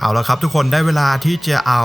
เอาละครับทุกคนได้เวลาที่จะเอา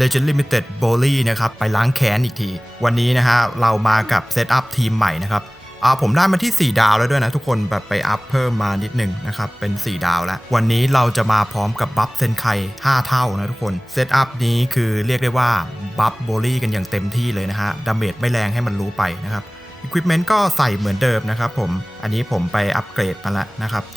Legend Limited b o l y นะครับไปล้างแค้นอีกที วันนี้นะฮะเรามากับเซตอัพทีมใหม่นะครับอ่าผมได้มาที่ 4 ดาวแล้วด้วยนะทุกคนแบบไปอัพเพิ่มมานิดหนึ่งนะครับเป็น 4 ดาวแล้ว วันนี้เราจะมาพร้อมกับบัฟเซนไค 5 เท่านะทุกคนเซตอัพนี้คือเรียกได้ว่าบัฟโบลี่กันอย่างเต็มที่เลยนะฮะดาเมจไม่แรงให้มันรู้ไปนะครับ Equipment ก็ใส่เหมือนเดิมนะครับผม อันนี้ผมไปอัปเกรดมาแล้วนะครับ แ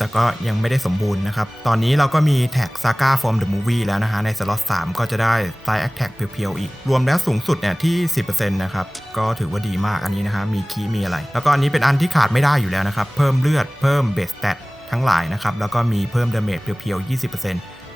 ต่ก็ยังไม่ได้สมบูรณ์นะครับ ตอนนี้เราก็มีแท็ก Saga from the movie แล้วนะฮะ ในสล็อต3ก็จะได้ Side Attack เพียวๆอีก รวมแล้วสูงสุดเนี่ยที่ 10%นะครับ ก็ถือว่าดีมากอันนี้นะฮะ มีคีย์มีอะไร แล้วก็อันนี้เป็นอันที่ขาดไม่ได้อยู่แล้วนะครับ เพิ่มเลือด เพิ่มเบส stat ทั้งหลายนะครับ แล้วก็มีเพิ่มดาเมจเพียวๆ20%เ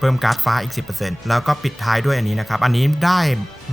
พิ่มการ์ดฟ้าอีก 10%แล้วก็ปิดท้ายด้วยอันนี้นะครับ อันนี้ได้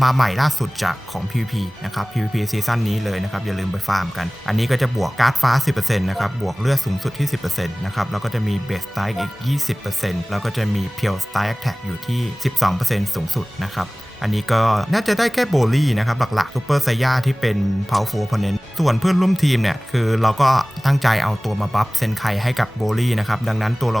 มาใหม่ล่าสุดจากของ PVP นะครับ PVP ซีซั่นนี้เลยนะครับอย่าลืมไปฟาร์มกัน อันนี้ก็จะบวกการ์ดฟ้า 10%นะครับบวกเลือดสูงสุดที่ 10%นะครับแล้วก็จะมีเบสสไตล์อีก 20%แล้วก็จะมีเพียวสไตล์แท็กอยู่ที่ 12%สูงสุดนะครับอันนี้ก็น่าจะได้แค่โบลี่นะครับหลักๆซูเปอร์ไซย่าที่เป็น powerful opponent ส่วนเพื่อนร่วมทีมเนี่ยคือเราก็ตั้งใจเอาตัวมาบัฟเซนไคให้กับโบลี่นะครับดังนั้นตัวล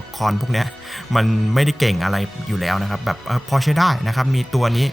ะครพวกนี้มันไม่ได้เก่งอะไรอยู่แล้วนะครับแบบพอใช้ได้นะครับมีตัวนี้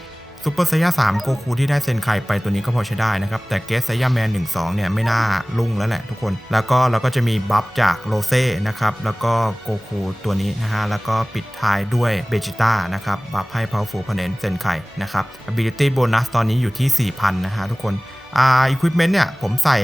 ซูเปอร์ไซย่า3โกคูที่ได้เซนไคไปตัวนี้ก็พอใช้ได้นะครับ แต่เกสไซย่าแมน1 2เนี่ยไม่น่าลุ่งแล้วแหละทุกคน แล้วก็เราก็จะมีบัฟจากโรเซ่นะครับ แล้วก็โกคูตัวนี้นะฮะ แล้วก็ปิดท้ายด้วยเบจิต้านะครับ บัฟให้ powerful opponent เซนไคนะครับ ability bonus ตอนนี้อยู่ที่ 4,000 นะฮะทุกคน อ่า equipment เนี่ยผมใส่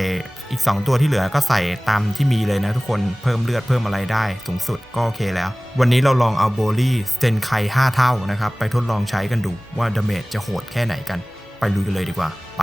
อีก 2 ตัวที่เหลือก็ใส่ตามที่มีเลยนะทุกคนเพิ่มเลือดเพิ่มอะไรได้สูงสุดก็โอเคแล้ว วันนี้เราลองเอาโบลี่เซนไค5เท่านะครับ ไปทดลองใช้กันดูว่าดาเมจจะโหดแค่ไหนกัน ไปลุยกันเลยดีกว่า ไป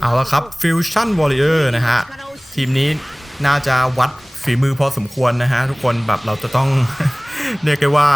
เอาละครับ Fusion Warrior นะฮะ ทีมนี้น่าจะวัดฝีมือพอสมควรนะฮะ ทุกคนแบบเราจะต้อง เรียกได้ว่า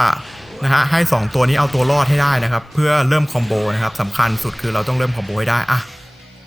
นะฮะให้ 2 ตัวนี้เอาตัวรอดให้ได้นะครับ เพื่อเริ่มคอมโบนะครับสำคัญสุดคือเราต้องเริ่มคอมโบให้ได้อะ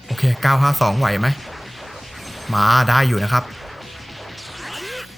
โอเค 952 ไหวไหมมาได้อยู่นะครับ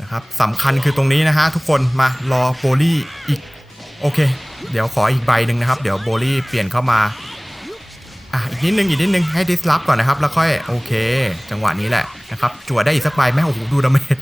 นะครับสำคัญคือตรงนี้นะฮะทุกคนมารอโบลี่อีกโอเค เดี๋ยวขออีกใบหนึ่งนะครับ เดี๋ยวโบลี่เปลี่ยนเข้ามาอะอีกนิดนึงอีกนิดนึงให้ดิสรับก่อนนะครับ แล้วค่อยโอเค จังหวะนี้แหละนะครับจั่วได้อีกสักใบไหมโอ้โหดูดาเมจ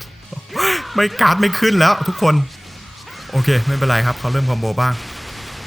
ไม่การ์ดไม่ขึ้นแล้วทุกคน โอเค ไม่เป็นไรครับเขาเริ่มคอมโบบ้าง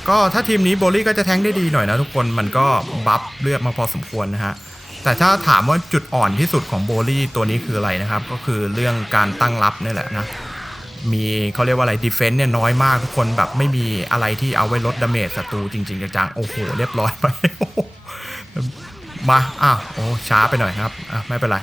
ก็ถ้าทีมนี้โบลี่ก็จะแทงได้ดีหน่อยนะทุกคนมันก็บัฟเลือดมาพอสมควรนะฮะแต่ถ้าถามว่าจุดอ่อนที่สุดของโบลี่ตัวนี้คืออะไรนะครับ ก็คือเรื่องการตั้งรับนี่แหละนะมีเขาเรียกว่าอะไรดีเฟนต์เนี่ยน้อยมากทุกคนแบบไม่มีอะไรที่เอาไว้ลดดาเมจศัตรูจริงๆจังๆโอ้โหเรียบร้อยไปมาอ้าวโอ้ช้าไปหน่อยครับอะไม่เป็นไร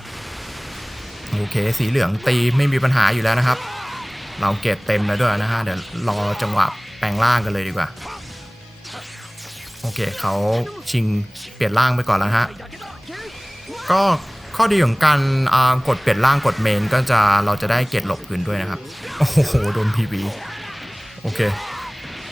โอเค สีเหลืองตีไม่มีปัญหาอยู่แล้วนะครับ เราเกตเต็มแล้วด้วยนะฮะ เดี๋ยวรอจังหวะแปลงร่างกันเลยดีกว่า โอเคเขาชิงเปลี่ยนร่างไปก่อนแล้วฮะ ก็ข้อดีของการกดเปลี่ยนร่างกดเมนก็จะเราจะได้เกตหลบคืนด้วยนะครับ โอ้โหโดนพีวีโอเค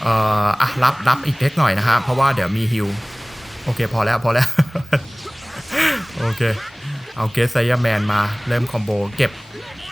เอ่ออะรับรับอีกเล็กหน่อยนะฮะ เพราะว่าเดี๋ยวมีฮิลโอเคพอแล้วพอแล้ว โอเค เอาเกสไซยาแมนมาเริ่มคอมโบเก็บ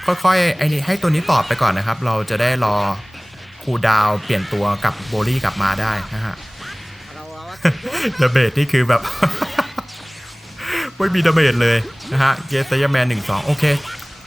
ค่อยๆไอ้นี่ให้ตัวนี้ตอบไปก่อนนะครับ เราจะได้รอคูลดาวน์เปลี่ยนตัวกับโบลี่กลับมาได้นะฮะดาเมจนี่คือแบบ ไม่มีดาเมจเลยนะฮะเกสไซยาแมนหนึ่งสองโอเค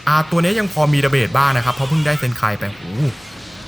อ่าตัวนี้ยังพอมีดาเมจบ้างนะครับ เพราะเพิ่งได้เซนไคไปโอ้โห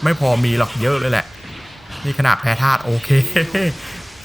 ไม่พอมีหรอกเยอะเลยแหละ นี่ขนาดแพ้ธาตุโอเค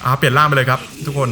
อ่าเปลี่ยนร่างไปเลยครับ ทุกคน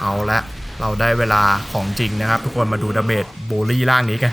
เอาละเราได้เวลาของจริงนะครับ ทุกคนมาดูดาเมจโบลี่ร่างนี้กัน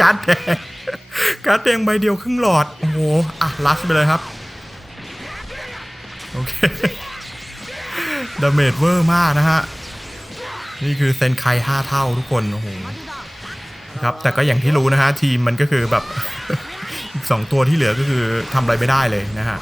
การ์ดแดงการ์ดแดงใบเดียวครึ่งหลอด โอ้โห อ่ะ ลัสไปเลยครับ โอเค ดาเมจเวอร์มากนะฮะ นี่คือเซนไคห้าเท่าทุกคน โอ้โหนะครับ แต่ก็อย่างที่รู้นะฮะ ทีมมันก็คือแบบ อีกสองตัวที่เหลือก็คือทำอะไรไม่ได้เลยนะฮะ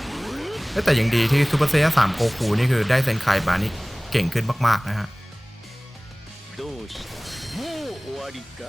แต่อย่างดีที่ซูเปอร์เซย่าสามโกคูนี่คือได้เซนไคบานี่เก่งขึ้นมากๆนะฮะ どうしたもう終わりか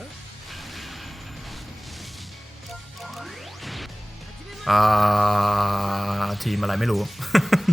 ทีมอะไรไม่รู้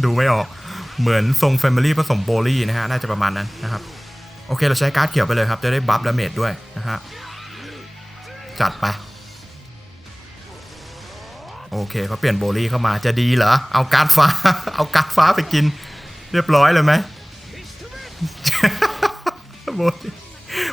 ดูไม่ออก เหมือนทรงแฟมิลี่ผสมโบลี่นะฮะ น่าจะประมาณนั้นนะครับ โอเคเราใช้การ์ดเขียวไปเลยครับ จะได้บัฟดาเมจด้วยนะฮะ จัดไป โอเคเขาเปลี่ยนโบลี่เข้ามาจะดีเหรอ เอาการ์ดฟ้า เอาการ์ดฟ้าไปกิน เรียบร้อยเลยไหม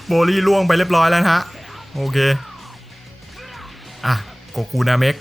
โบลี่ล่วงไปเรียบร้อยแล้วฮะ โอเค อะโกคูนาเมก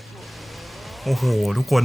โอ้โห ทุกคน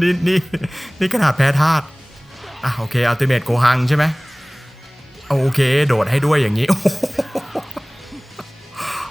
นี่นี่นี่ขนาดแพ้ธาตุอะโอเคอัลติเมทโกฮังใช่ไหมโอเค โดดให้ด้วยอย่างนี้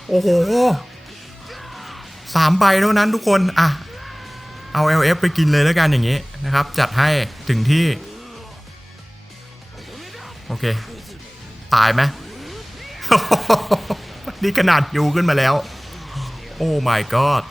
โอ้โหสามใบเท่านั้นทุกคนอะเอา LF ไปกินเลยแล้วกันอย่างนี้นะครับ จัดให้ถึงที่ โอเค ตายไหมนี่ขนาดยูขึ้นมาแล้ว โอ้ my god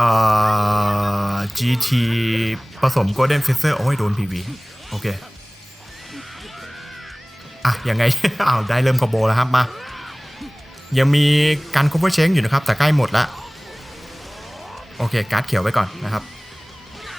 อ่อ GT ผสม Golden f i s s e r โอ้ย โดน PV โอเค อะ ยังไง อ้าว ได้เริ่มคอมโบแล้วครับ มา ยังมีการ cover change อยู่นะครับ แต่ใกล้หมดล้วโอเค การ์ดเขียวไว้ก่อนนะครับ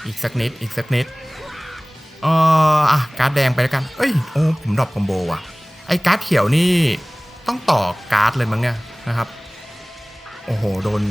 อีกสักนิด อีกสักนิดเอ่ออะ การ์ดแดงไปแล้วกัน เอ้ย โอ้ ผมดรอปคอมโบว่ะ ไอ้การ์ดเขียวนี่ต้องต่อการ์ดเลยมั้งเนี่ยนะครับ โอ้โห โดน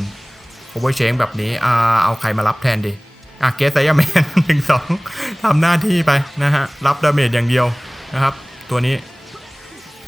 โอเวอร์เชงแบบนี้อ่าเอาใครมารับแทนดีอะเกสไซยาแมนหนึ่งสองทำหน้าที่ไปนะฮะ รับดาเมจอย่างเดียวนะครับ ตัวนี้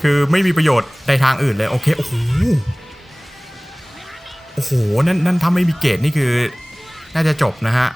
คือไม่มีประโยชน์ในทางอื่นเลย โอเค โอ้โหโอ้โห นั่นนั่นถ้าไม่มีเกตนี่คือ น่าจะจบนะฮะ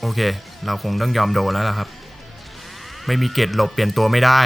โอเค เราคงต้องยอมโดนแล้วล่ะครับ ไม่มีเกตหลบเปลี่ยนตัวไม่ได้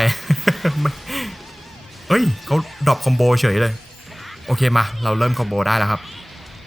ไเอ้ยเขาดรอปคอมโบเฉยเลย โอเคมา เราเริ่มคอมโบได้แล้วครับ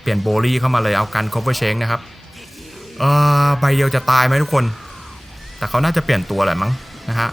เปลี่ยนโบลี่เข้ามาเลยเอากัน cover change นะครับเออใบเดียวจะตายไหมทุกคน แต่เขาน่าจะเปลี่ยนตัวแหละมั้งนะฮะ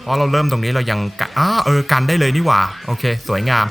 เพราะเราเริ่มตรงนี้เรายังกันอ้าเออกันได้เลยนี่หว่า โอเค สวยงาม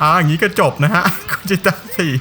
อ่าอย่างนี้ก็จบนะฮะก็จะตัดสี่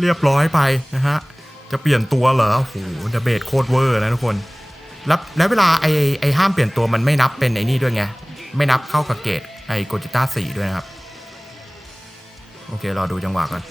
เรียบร้อยไปนะฮะจะเปลี่ยนตัวเหรอโอ้โหดเบตโคตรเวอร์นะทุกคน แล้วแล้วเวลาไอไอห้ามเปลี่ยนตัวมันไม่นับเป็นไอนี่ด้วยไง ไม่นับเข้ากับเกตไอโกจิต้าสี่ด้วยนะครับ โอเค รอดูจังหวะก่อน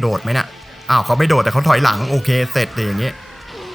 โดดไหมเนะ่ะอ้าวเขาไม่โดดแต่เขาถอยหลังโอเคเสร็จเลยอย่างงี้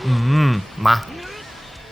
อืมมา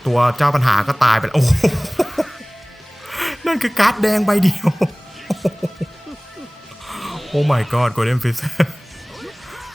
ตัวเจ้าปัญหาก็ตายไปแล้วโอ้นั่นคือการ์ดแดงใบเดียว โอ้ my god golden fist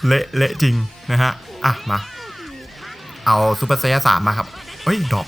เละเละจริงนะฮะ อะ มา เอาซูเปอร์เซียสามมาครับ เฮ้ยดรอป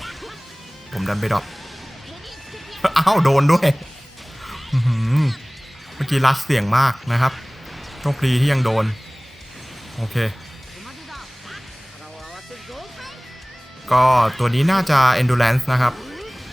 ผมดันไปดรอปอ้าว โดนด้วยเมื่อกี้รัดเสียงมากนะครับโชคดีที่ยังโดน โอเค ก็ตัวนี้น่าจะ endurance นะครับ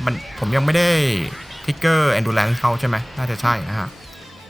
มันผมยังไม่ได้ทิกเกอร์ endurance เขาใช่ไหม น่าจะใช่นะฮะ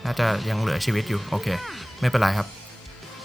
น่าจะยังเหลือชีวิตอยู่ โอเค ไม่เป็นไรครับ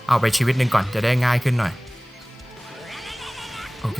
เอาไปชีวิตหนึ่งก่อนจะได้ง่ายขึ้นหน่อย โอเค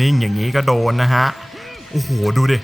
นิ่งอย่างนี้ก็โดนนะฮะ โอ้โห ดูดิ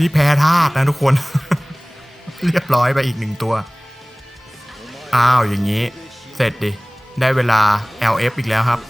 นี่แพ้ธาตุนะทุกคน เรียบร้อยไปอีกหนึ่งตัว อ้าวอย่างนี้ เสร็จดิ ได้เวลา LF อีกแล้วครับ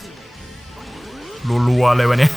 รัวๆเลยวันนี้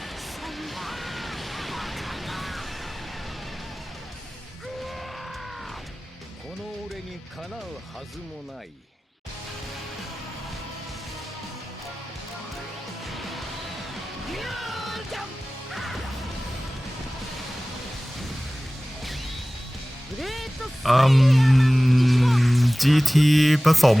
ผสม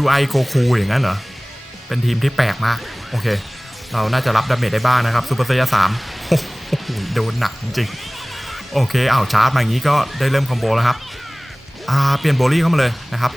UI โ o คูอย่างนั้นเหรอ เป็นทีมที่แปลกมาก โอเค เราน่าจะรับดาเมจได้บ้างนะครับซูเปอร์เซียสามโอ้โหโดนหนักจริง โอเคอ้าวชาร์จมาอย่างนี้ก็ได้เริ่มคอมโบแล้วครับอ่าเปลี่ยนโบลี่เข้ามาเลยนะครับ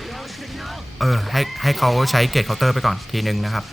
เออให้ให้เขาใช้เกตเคาน์เตอร์ไปก่อนทีนึงนะครับ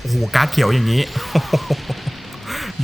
โอ้โหการ์ดเขียวอย่างนี้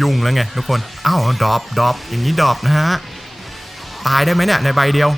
ยุ่งแล้วไงทุกคน อ้าวดรอปดรอปอย่างนี้ดรอปนะฮะ ตายได้ไหมเนี่ยในใบเดียว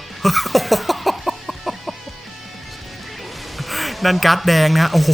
นั่นการ์ดแดงนะฮะโอ้โ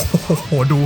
หดู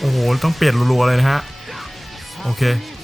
โอ้โห ต้องเปลี่ยนรัวๆเลยนะฮะ โอเค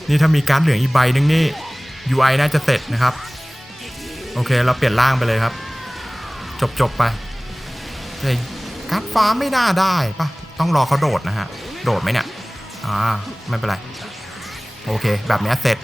นี่ถ้ามีการ์ดเหลืองอีกใบนึงนี่ UI น่าจะเสร็จนะครับ โอเค เราเปลี่ยนร่างไปเลยครับ จบจบไปแต่การ์ดฟ้าไม่น่าได้ปะต้องรอเขาโดดนะฮะ โดดไหมเนี่ย อ่า ไม่เป็นไร โอเค แบบนี้เสร็จ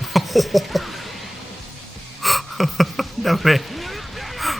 เดเมจ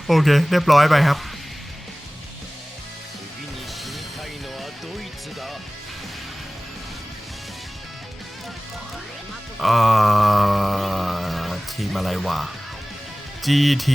โอเค เรียบร้อยไปครับ เอ่อทีมอะไรวะ GT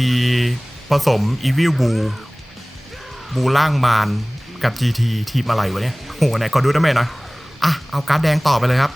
ผสม Evil b ูบูล่างมานกับ GT ทีมอะไรวะเนี่ยโหไหนก็ดูได้ไหมหน่อยอะ เอาการ์ดแดงต่อไปเลยครับ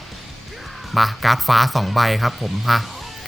มาการ์ดฟ้า 2 ใบครับผมฮะ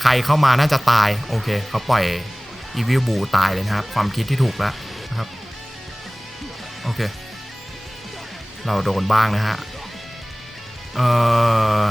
ใครเข้ามาน่าจะตาย โอเค เขาปล่อย Evil b ูตายเลยนะครับ ความคิดที่ถูกแล้วนะครับ โอเค เราโดนบ้างนะฮะ เอ่อ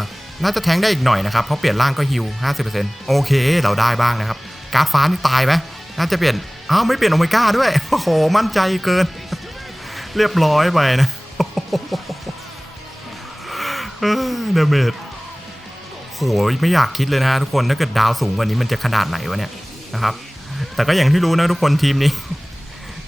น่าจะแทงได้อีกหน่อยนะครับเพราะเปลี่ยนร่างก็ฮิว50%โอเค เราได้บ้างนะครับการ์ดฟ้านี่ตายไหมน่าจะเปลี่ยนอ้าวไม่เปลี่ยนโอเมก้าด้วยโอ้โหมั่นใจเกิน เรียบร้อยไปนะเดเมจโหยไม่อยากคิดเลยนะฮะทุกคนถ้าเกิดดาวสูงกว่านี้มันจะขนาดไหนวะเนี่ยนะครับ แต่ก็อย่างที่รู้นะทุกคนทีมนี้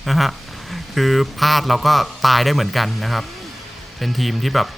นะฮะคือพลาดเราก็ตายได้เหมือนกันนะครับ เป็นทีมที่แบบ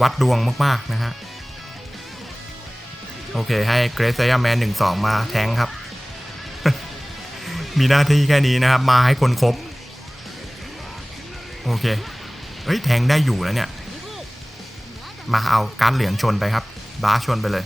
วัดดวงมากๆนะฮะ โอเค ให้เกรซไซยาแมนหนึ่งสองมาแทงครับ มีหน้าที่แค่นี้นะครับ มาให้คนครบ โอเค เฮ้ย แทงได้อยู่แล้วเนี่ย มาเอาการดเหลืองชนไปครับ บาชนไปเลย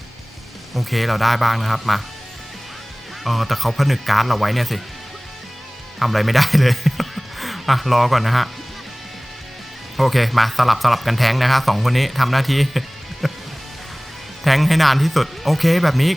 โอเคเราได้บ้างนะครับมาเออแต่เขาผนึกการ์ดเราไว้เนี่ยสิทำอะไรไม่ได้เลย อะ รอก่อนนะฮะ โอเค มาสลับสลับกันแทงนะครับสองคนนี้ทำหน้าที่ แทงให้นานที่สุด โอเคแบบนี้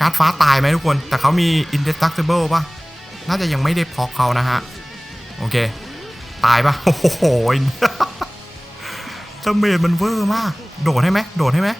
การ์ดฟ้าตายไหมทุกคน แต่เขามี indestructible ปะน่าจะยังไม่ได้พอกเขานะฮะ โอเค ตายปะโอ้โหจเมดมันเวอร์มาก โดดให้ไหมโดดให้ไหม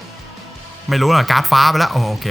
ไม่รู้นะการ์ดฟ้าไปแล้ว โอเค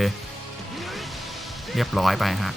เรียบร้อยไปฮะ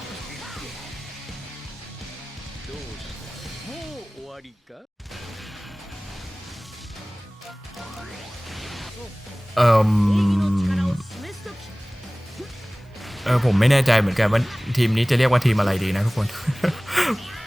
เอ่อ เออผมไม่แน่ใจเหมือนกันว่าทีมนี้จะเรียกว่าทีมอะไรดีนะทุกคน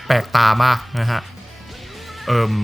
แปลกตามากนะฮะ เอ่ม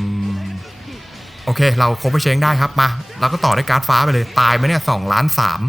โอเค เราครบไปเชงได้ครับมาเราก็ต่อด้วยการ์ดฟ้าไปเลย ตายไหมเนี่ยสองล้านสาม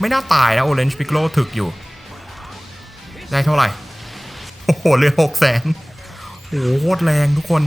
ไม่น่าตายนะโอเรนจ์พิกโลถึกอยู่ ได้เท่าไหร่ โอ้โหเลือหกแสนโอ้โหโคตรแรงทุกคน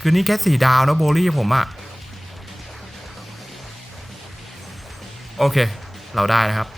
คือนี่แค่สี่ดาวนะโบลี่ผมอะโอเค เราได้นะครับ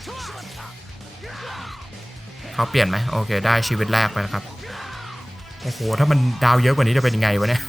เขาเปลี่ยนไหมโอเค ได้ชีวิตแรกไปแล้วครับ โอ้โห ถ้ามันดาวเยอะกว่านี้จะเป็นยังไงวะเนี่ย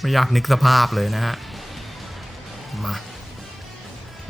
ไม่อยากนึกสภาพเลยนะฮะ มา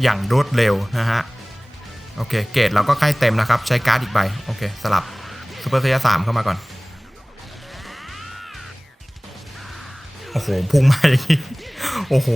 อย่างรวดเร็วนะฮะ โอเค เกรดเราก็ใกล้เต็มนะครับ ใช้การ์ดอีกใบ โอเค สลับซูเปอร์เซียสามเข้ามาก่อน โอ้โห พุ่งมาอย่างนี้ โอ้โห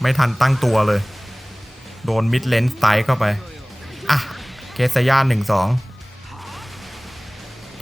ไม่ทันตั้งตัวเลย โดนมิดเลนส์ไตเข้าไป อะ เกสยาหนึ่งสอง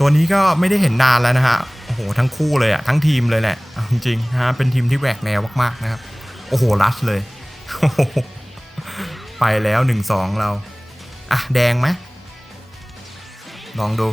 ตัวนี้ก็ไม่ได้เห็นนานแล้วนะฮะโอ้โหทั้งคู่เลยอะทั้งทีมเลยแหละจริงๆนะฮะเป็นทีมที่แหวกแนวมากๆนะครับ โอ้โหรัชเลยโอ้โหไปแล้วหนึ่งสองเรา อะ แดงไหมลองดู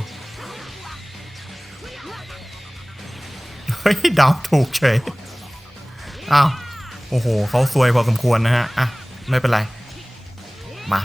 เฮ้ยดาวถูกเฉย อ้าว โอ้โห เขาซวยพอสมควรนะฮะ อะ ไม่เป็นไร มา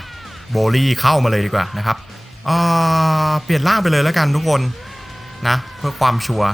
โบลี่เข้ามาเลยดีกว่านะครับ เปลี่ยนร่างไปเลยแล้วกันทุกคนนะ เพื่อความชัวร์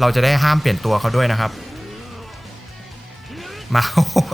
เราจะได้ห้ามเปลี่ยนตัวเขาด้วยนะครับ มา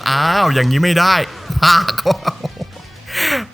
อ้าวอย่างนี้ไม่ได้พาดเขา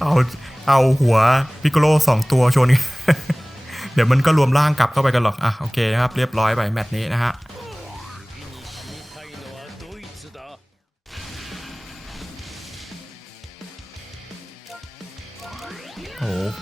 เอาเอาหัวพิกโลสองตัวชนกันเดี๋ยวมันก็รวมร่างกลับเข้าไปกันหรอกอะโอเคนะครับ เรียบร้อยไปแมตช์นี้นะฮะ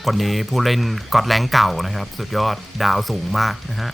คนนี้ผู้เล่นกอดแรงเก่านะครับ สุดยอดดาวสูงมากนะฮะ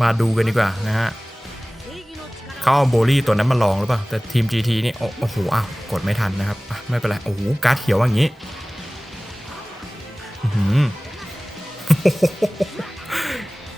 มาดูกันดีกว่านะฮะเขาเอาโบลี่ตัวนั้นมาลองหรือเปล่า แต่ทีม GT นี่โอ้โหอ้าวกดไม่ทันนะครับ ไม่เป็นไร โอ้โหการ์ดเขียวอย่างนี้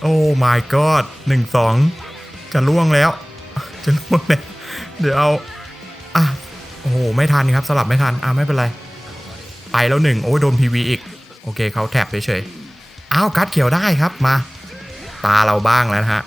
โอ้ my god หนึ่งสองจะล่วงแล้ว จะล่วงแล้วเดี๋ยวเอาอะโอ้โห ไม่ทันครับ สลับไม่ทัน อะ ไม่เป็นไร ไปแล้วหนึ่งโอ้ยโดน PV อีก โอเคเขาแท็บเฉยๆ อ้าวการ์ดเขียวได้ครับมา ตาเราบ้างแล้วนะฮะ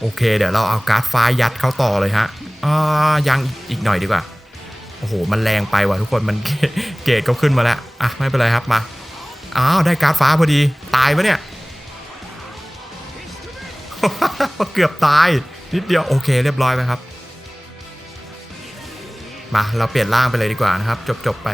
โอเค เดี๋ยวเราเอาการ์ดฟ้ายัดเข้าต่อเลยฮะอ่ายังอีกหน่อยดีกว่า โอ้โห มันแรงไปว่ะทุกคนมันเกรดก็ขึ้นมาแล้ว อะ ไม่เป็นไรครับมาอ้าวได้การ์ดฟ้าพอดีตายปะเนี่ย เกือบตายนิดเดียวโอเคเรียบร้อยไปครับ มาเราเปลี่ยนร่างไปเลยดีกว่านะครับ จบจบไป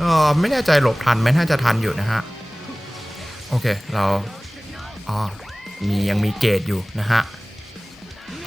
เออไม่แน่ใจหลบทันไหมน่าจะทันอยู่นะฮะ โอเค เราอ๋อมียังมีเกรดอยู่นะฮะ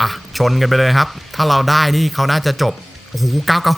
อะ ชนกันไปเลยครับ ถ้าเราได้นี่เขาน่าจะจบ โอ้โหเก้าเก้า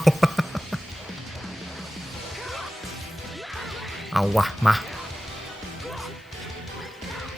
เอาวะมา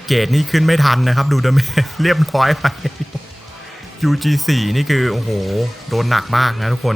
เกรดนี่ขึ้นไม่ทันนะครับ ดูดาเมเรียบร้อยไป UG4 นี่คือ โอ้โห โดนหนักมากนะทุกคน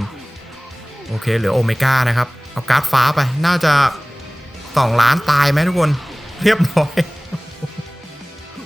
โอเค เหลือโอเมก้านะครับ เอาการ์ดฟ้าไป น่าจะ2ล้านตายไหมทุกคน เรียบร้อย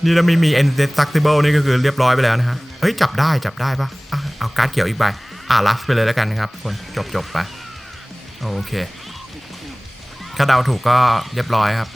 นี่ถ้าไม่มี indestructible นี่ก็คือเรียบร้อยไปแล้วนะฮะ เฮ้ย จับได้จับได้ปะอะเอาการ์ดเขียวอีกใบ อะลัชไปเลยแล้วกันนะครับคนจบจบไป โอเค ถ้าเดาถูกก็เรียบร้อยครับ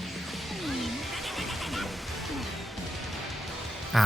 อ่า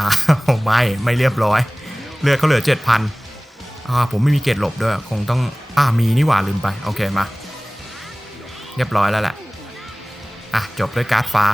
ไม่ไม่เรียบร้อย เลือดเขาเหลือเจ็ดพันอ่าผมไม่มีเกรดหลบด้วย คงต้องอ่ามีนี่หว่าลืมไป โอเคมา เรียบร้อยแล้วแหละ อะ จบด้วยการ์ดฟ้า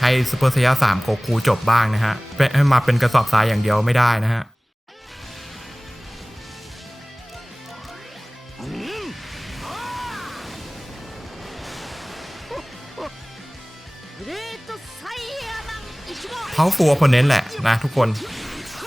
ให้ซูเปอร์สยาสามโกคูจบบ้างนะฮะให้มาเป็นกระสอบทรายอย่างเดียวไม่ได้นะฮะเท้าฟัวพอนเน้นแหละนะทุกคน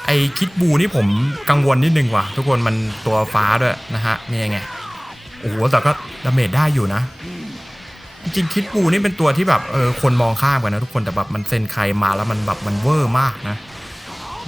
ไอคิดบูนี่ผมกังวลนิดนึงว่ะ ทุกคนมันตัวฟ้าด้วยนะฮะนี่ไงโอ้โหแต่ก็ดาเมจได้อยู่นะ จริงคิดบูนี่เป็นตัวที่แบบเออคนมองข้ามกันนะทุกคนแต่แบบมันเซนใครมาแล้วมันแบบมันเวอร์มากนะ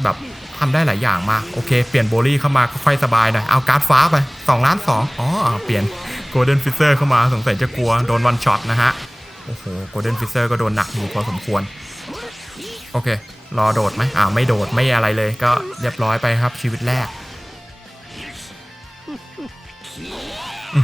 แบบทำได้หลายอย่างมากโอเค เปลี่ยนโบลี่เข้ามาก็ค่อยสบายหน่อยเอาการ์ดฟ้าไป2ล้าน2อ๋อเปลี่ยนโกลเด้นฟิเซอร์เข้ามาสงสัยจะกลัวโดนวันช็อตนะฮะโอ้โหโกลเด้นฟิเซอร์ก็โดนหนักอยู่พอสมควร โอเค รอโดดไหมอ่าไม่โดดไม่อะไรเลยก็เรียบร้อยไปครับชีวิตแรกอื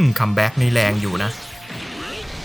มคัมแบ็กนี่แรงอยู่นะ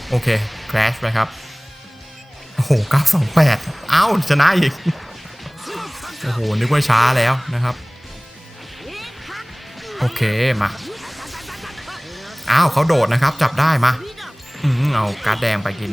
โอเคคราชไปครับ โอ้โห 928 เอ้า ชนะอีก โอ้โห นึกว่าช้าแล้วนะครับ โอเค มาอ้าวเขาโดดนะครับ จับได้มา อืมเอาการ์ดแดงไปกิน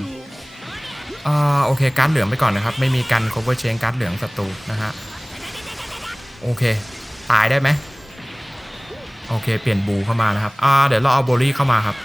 อ่าโอเคการ์ดเหลืองไปก่อนนะครับ ไม่มีการ cover chain การ์ดเหลืองศัตรูนะฮะ โอเค ตายได้ไหมโอเค เปลี่ยนบูเข้ามานะครับ อ่า เดี๋ยวเราเอาโบลี่เข้ามาครับ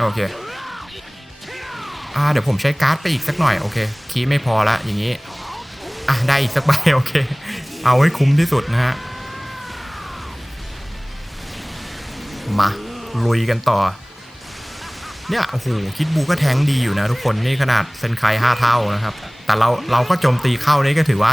โอเค อ่าเดี๋ยวผมใช้การ์ดไปอีกสักหน่อยโอเคคีย์ไม่พอละอย่างนี้อะได้อีกสักใบโอเค เอาให้คุ้มที่สุดนะฮะมาลุยกันต่อ เนี่ยโอ้โหคิดบูก็แทงดีอยู่นะทุกคนนี่ขนาดเซนไคห้าเท่านะครับ แต่เราเราก็โจมตีเข้านี่ก็ถือว่า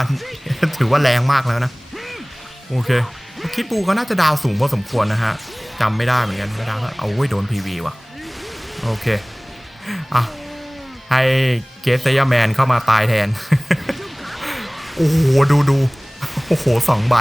ถือว่าแรงมากแล้วนะ โอเค คิดบูก็น่าจะดาวสูงพอสมควรนะฮะจำไม่ได้เหมือนกันไม่ได้ก็เอาไว้โดนพีวีว่ะ โอเคอะ ให้เกสเซยแมนเข้ามาตายแทน โอ้โห ดูดูโอ้โหสองใบ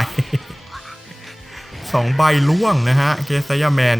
สองใบล่วงนะฮะ เกสเซยแมน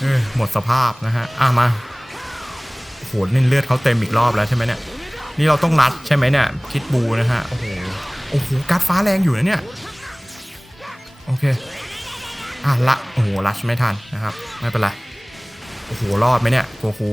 เออหมดสภาพนะฮะ อะมาโอ้โหนี่เลือดเขาเต็มอีกรอบแล้วใช่ไหมเนี่ย นี่เราต้องรัดใช่ไหมเนี่ย คิดบูนะฮะ โอ้โห โอ้โหการ์ดฟ้าแรงอยู่นะเนี่ย โอเค อะละ โอ้โหรัชไม่ทันนะครับ ไม่เป็นไร โอ้โห รอดไหมเนี่ยโกคู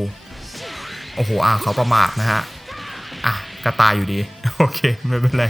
โอ้โหอะเขาประมาทนะฮะ อะกระตายอยู่ดี โอเค ไม่เป็นไร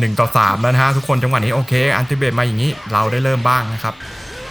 หนึ่งต่อสามแล้วนะฮะ ทุกคนจังหวะนี้โอเค อันติเบตมาอย่างนี้ เราได้เริ่มบ้างนะครับ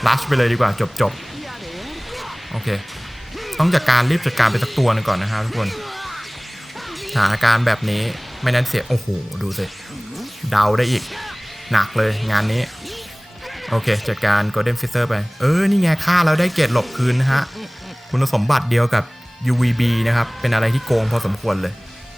ลัชไปเลยดีกว่าจบจบโอเค ต้องจัดการรีบจัดการไปสักตัวหนึงก่อนนะฮะทุกคนสถานการณ์แบบนี้ไม่นั้นเสีย โอ้โห ดูสิ เดาได้อีก หนักเลยงานนี้ โอเค จัดการ Golden f i s h e r ไป เออ นี่ไงค่าแล้วได้เกรดหลบคืนนะฮะ คุณสมบัติเดียวกับ UVB นะครับ เป็นอะไรที่โกงพอสมควรเลย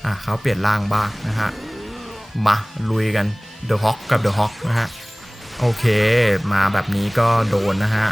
อะเขาเปลี่ยนร่างบ้างนะฮะ มาลุยกัน The Hawk กับ The Hawk นะฮะ โอเค มาแบบนี้ก็โดนนะฮะ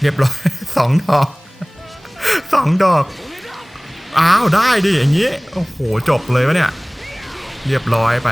เรียบร้อย สองดอกสองดอก อ้าว ได้ดิ อย่างนี้ โอ้โห จบเลยวะเนี่ย เรียบร้อยไป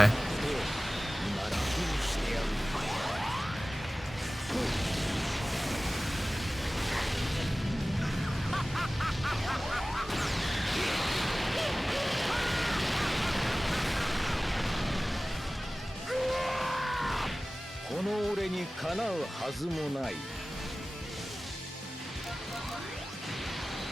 もない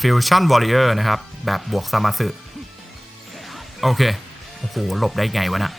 ฟิวชั่นวอริเออร์นะครับ แบบบวกซามาสึโอเค โอ้โห หลบได้ไงวะนะ่ะ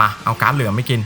มา เอาการ์ดเหลืองไม่กิน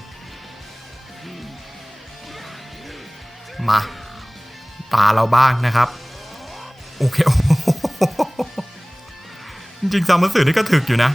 มา ตาเราบ้างนะครับ โอเค จริงๆซามาสึนี่ก็ถึกอยู่นะ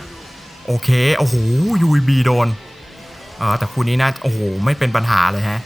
โอเค โอ้โหยูบีโดน เออแต่คู่นี้น่าโอ้โหไม่เป็นปัญหาเลยฮะ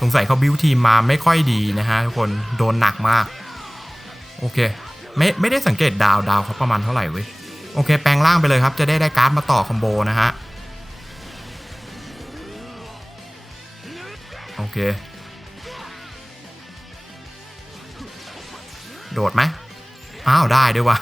สงสัยเขาบิวทีมมาไม่ค่อยดีนะฮะทุกคนโดนหนักมาก โอเค ไม่ไม่ได้สังเกตดาวดาวเขาประมาณเท่าไหร่เว้ยโอเค แปลงร่างไปเลยครับ จะได้ได้การ์ดมาต่อคอมโบนะฮะ โอเค โดดไหมอ้าว ได้ด้วยวะ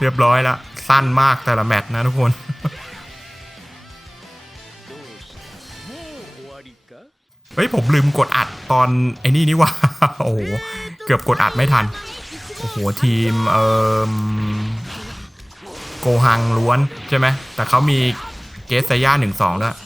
เรียบร้อยแล้วสั้นมากแต่ละแมตช์นะทุกคน ยผมลืมกดอัดตอนไอ้นี่นี่ว่าโอ้โหเกือบกดอัดไม่ทัน โอ้โหทีมเอ่อโกฮังล้วนใช่ไหมแต่เขามีเกสไซย่าหนึ่งสองด้วย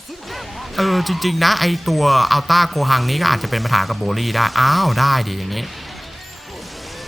เออจริง ๆ นะ ไอตัวอัลต้าโกฮังนี้ก็อาจจะเป็นปัญหากับโบลี่ได้ อ้าวได้ดิอย่างนี้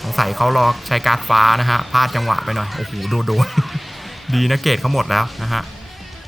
สงสัยเขารอใช้การ์ดฟ้านะฮะพลาดจังหวะไปหน่อย โอ้โหโดนโดนดีนะเกตเขาหมดแล้วนะฮะ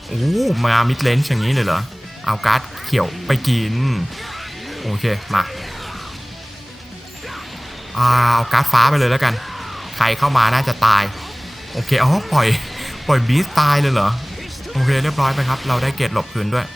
โอ้มามิดเลนส์อย่างนี้เลยเหรอ เอาการ์ดเขียวไปกิน โอเค มาอาเอาการ์ดฟ้าไปเลยแล้วกัน ใครเข้ามาน่าจะตาย โอเคอ๋อปล่อย ปล่อยบีสตายเลยเหรอ โอเค เรียบร้อยไปครับ เราได้เกรดหลบคืนด้วย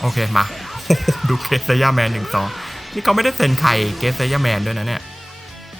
โอเค มา ดูเกสเซย่าแมนหนึ่งสองนี่เขาไม่ได้เซ็นไข่เกสเซย่าแมนด้วยนะเนี่ย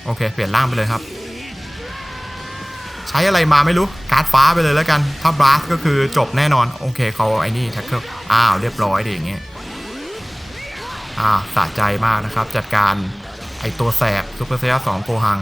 โอเค เปลี่ยนร่างไปเลยครับ ใช้อะไรมาไม่รู้ การ์ดฟ้าไปเลยแล้วกัน ถ้าบลัสก็คือจบแน่นอน โอเคเขาไอ้นี่แท็กเกิลอ้าว เรียบร้อยดิอย่างเงี้ย อ่าสะใจมากนะครับ จัดการไอตัวแสบซูเปอร์เซียสองโกหัง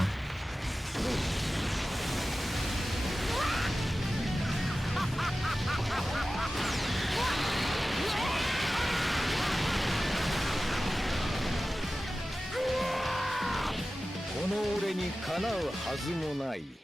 この俺にかなうはずもない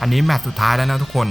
อันนี้แมตช์สุดท้ายแล้วนะทุกคน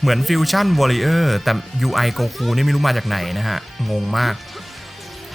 เหมือนฟิวชั่นวอริเออร์แต่ UI โกคูนี่ไม่รู้มาจากไหนนะฮะ งงมาก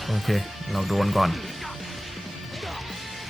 โอเค เราโดนก่อน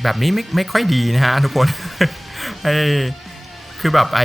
แบบนี้ไม่ไม่ค่อยดีนะฮะทุกคนไอคือแบบไอ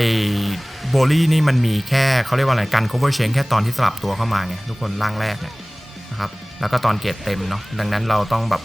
โบลี่นี่มันมีแค่เขาเรียกว่าอะไรกัน cover chain แค่ตอนที่สลับตัวเข้ามาไงทุกคนร่างแรกเนี่ยนะครับ แล้วก็ตอนเกรดเต็มเนาะดังนั้นเราต้องแบบ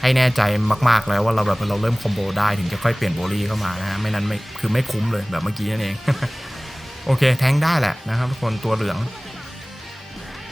ให้แน่ใจมากๆแล้วว่าเราแบบเราเริ่มคอมโบได้ถึงจะค่อยเปลี่ยนโบลี่เข้ามานะฮะไม่นั้นไม่คือไม่คุ้มเลยแบบเมื่อกี้นั่นเอง โอเคแทงได้แหละนะครับทุกคนตัวเหลือง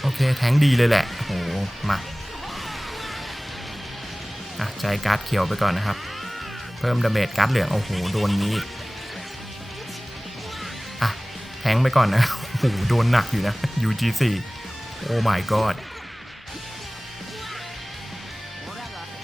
โอเคแทงดีเลยแหละโอ้โหมาอะใจการ์ดเขียวไปก่อนนะครับ เพิ่มดาเมจการ์ดเหลืองโอ้โหโดนนี้อะแทงไปก่อนนะโอ้โหโดนหนักอยู่นะ UG4 โอ้ my god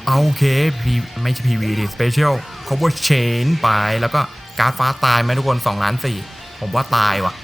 เอาโอเคพีไม่ใช่ PV ดิ Special Cover Chain ไปแล้วก็การ์ดฟ้าตายไหมทุกคน2ล้าน4ผมว่าตายว่ะ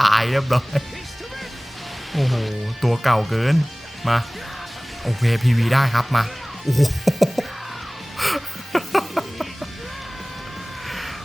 ตายเรียบร้อยโอ้โห ตัวเก่าเกินมา โอเค PV ได้ครับมา โอ้โห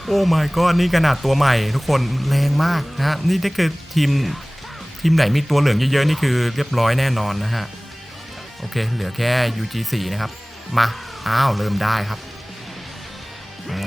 โอ้ my god นี่ขนาดตัวใหม่ทุกคนแรงมากนะฮะ นี่ถ้าคือทีมทีมไหนมีตัวเหลืองเยอะๆ นี่คือเรียบร้อยแน่นอนนะฮะ โอเค เหลือแค่ UG4 นะครับ มา อ้าว เริ่มได้ครับ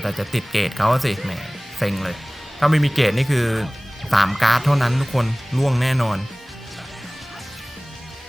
แต่จะติดเกรดเขาสิ แหม เซ็งเลย ถ้าไม่มีเกรดนี่คือ 3 การ์ดเท่านั้นทุกคนล่วงแน่นอน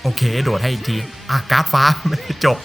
โอเค โดดให้อีกที อะ การ์ดฟ้าไม่จบ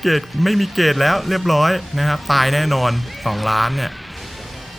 เกรดไม่มีเกรดแล้วเรียบร้อยนะครับ ตายแน่นอน 2 ล้านเนี่ย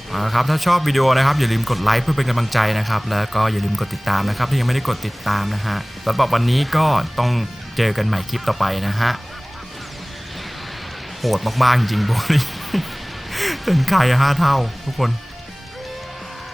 เอาละครับถ้าชอบวิดีโอนะครับอย่าลืมกดไลค์เพื่อเป็นกำลังใจนะครับ แล้วก็อย่าลืมกดติดตามนะครับที่ยังไม่ได้กดติดตามนะฮะสำหรับวันนี้ก็ต้องเจอกันใหม่คลิปต่อไปนะฮะโหดมากๆจริงๆโบนี้เป็นไข่ห้าเท่าทุกคน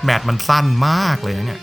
แมตช์มันสั้นมากเลยนะเนี่ย